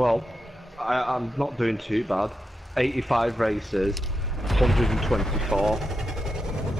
Well, I, I'm not doing too bad. 85 races, 124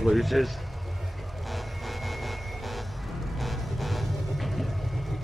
losers.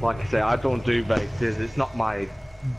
Like I say, I don't do races. It's not my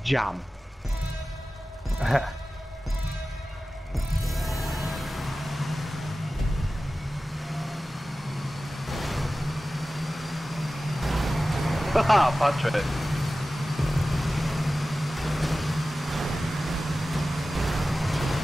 jam. Haha, Patrick.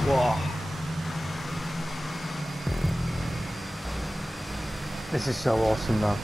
Whoa. This is so awesome though.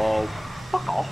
Whoa. Fuck off.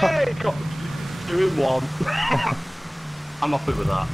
hey, got two in one. I'm happy with that.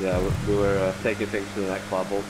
yeah, we, we were uh, taking things to the next level.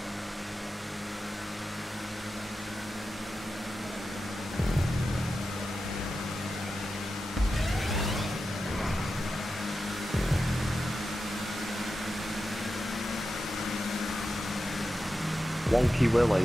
Wonky Willie.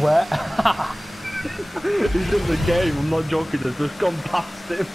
Where? He's in the game, I'm not joking, I've just gone past him.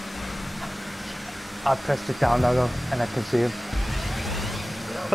I pressed it down though, and I can see him.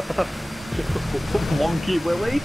Wonky Willie?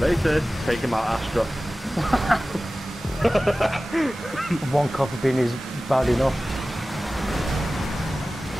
Later, take him out, Astra. One coffee bean is bad enough.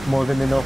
More than enough.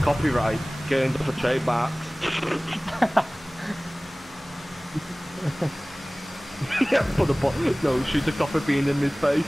Copyright, getting for trademarks. yeah, put a bot. No, shoot a coffee bean in his face.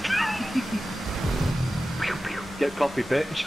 Get coffee, bitch.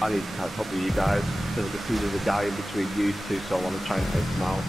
I need to catch up with you guys because I can see there's a guy in between you two, so I want to try and take him out.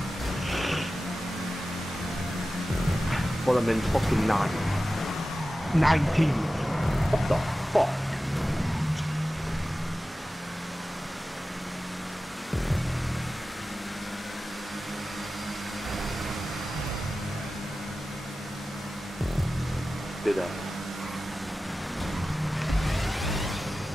But I'm in fucking nine. 19. What the fuck?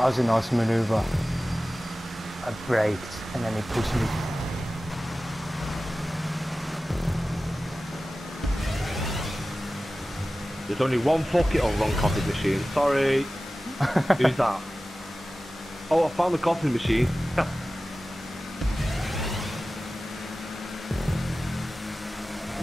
That was a nice manoeuvre. I braked and then he pushed me. There's only one fucking on wrong coffee machine. Sorry. Who's that? Oh, I found the coffee machine.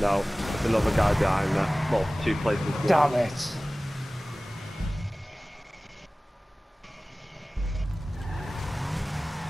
no, there's another guy behind there. Well, two places. Damn it!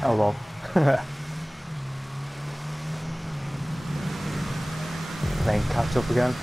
Oh well. then catch up again.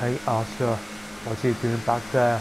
Hey Arthur, what are you doing back there?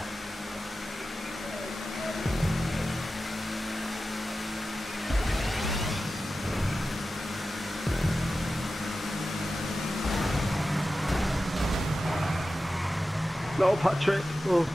No, Patrick. Oh.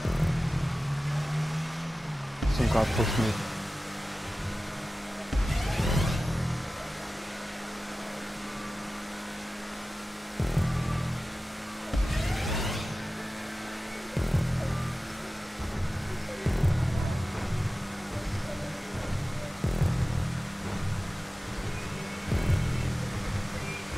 Some guy pushed me.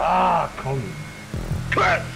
Ah, come. Class.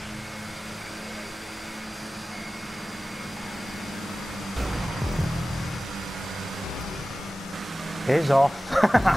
He's off.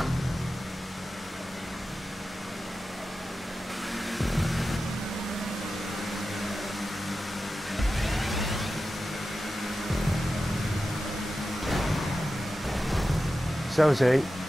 So's he.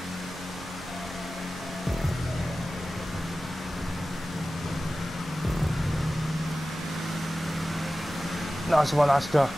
Nice one, Astor.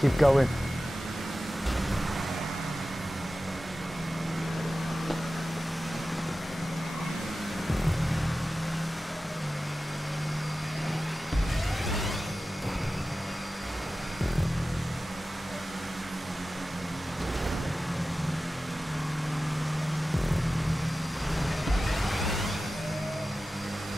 Keep going.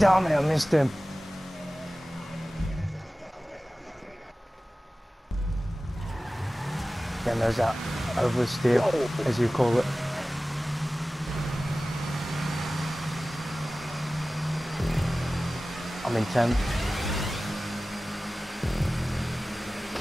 Damn it, I missed him. Then there's that oversteer, as you call it. I'm in 10th.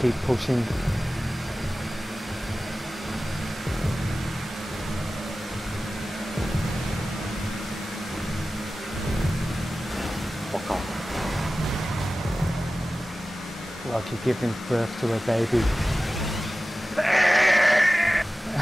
Keep pushing. Like you're giving birth to a baby.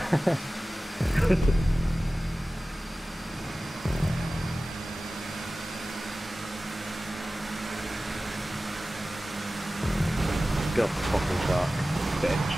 The fucking shark, bitch.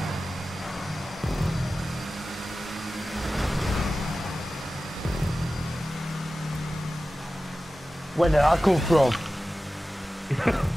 Where did I come from?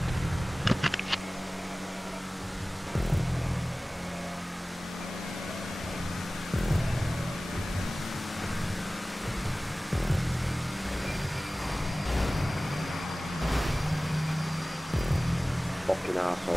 Fucking asshole.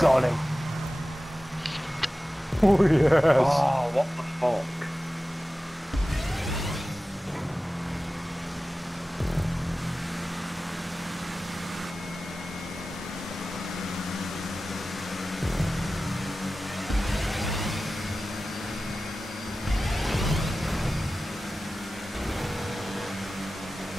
Got him. Oh yes. Oh, what the fuck?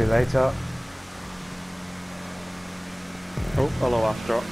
You later. Oh, hello, Astro.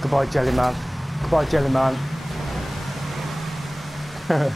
Goodbye, Jellyman. Goodbye, Jellyman.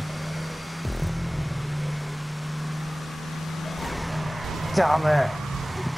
Damn it!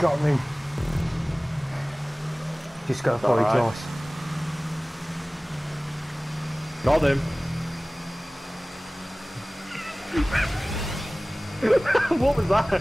Got me. Just go for it, alright. Josh. Got him. what was that?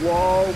Whoa.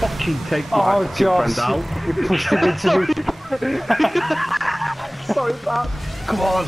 Fucking take my Oh, Josh! friend out. You pushed him into me. Sorry, Pat. Come on!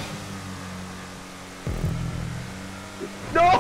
No!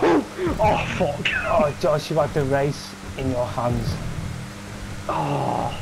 Oh, fuck. Oh, Josh, you had the race in your hands. Oh.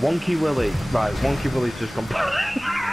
Wonky Willie. Right, Wonky Willie's just gone.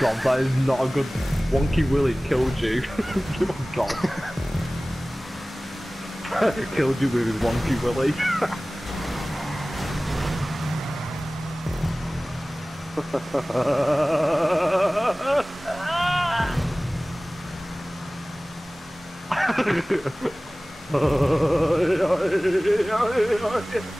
God, that is not a good. Wonky Willie killed you. oh, God. Killed you with his wonky willy.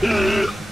Eh?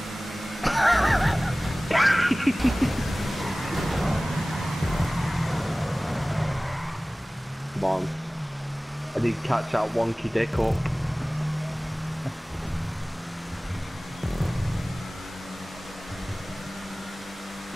Come on. I need to catch that wonky dick up.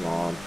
Come.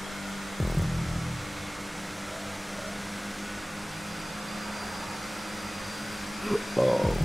Oh.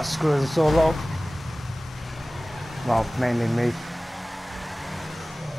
That screws us all up. Well, mainly me.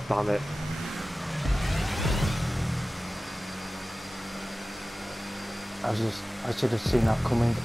Damn it. I just, I should have seen that coming.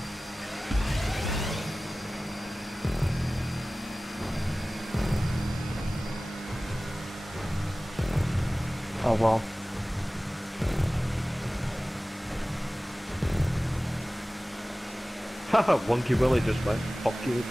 Oh well. Haha, wonky willy just went, fuck you.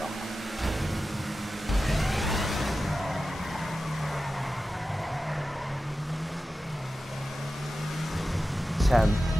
Ten.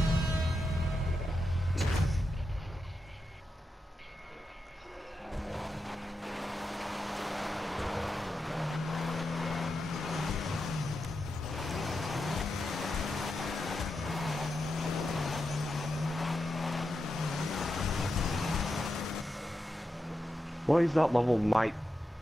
What is that level Mike?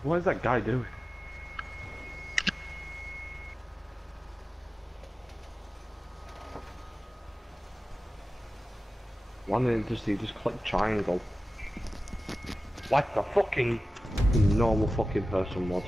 What is that guy doing? One in just click triangle. Like the fucking normal fucking person would.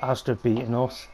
Thirteen. Astra beating us.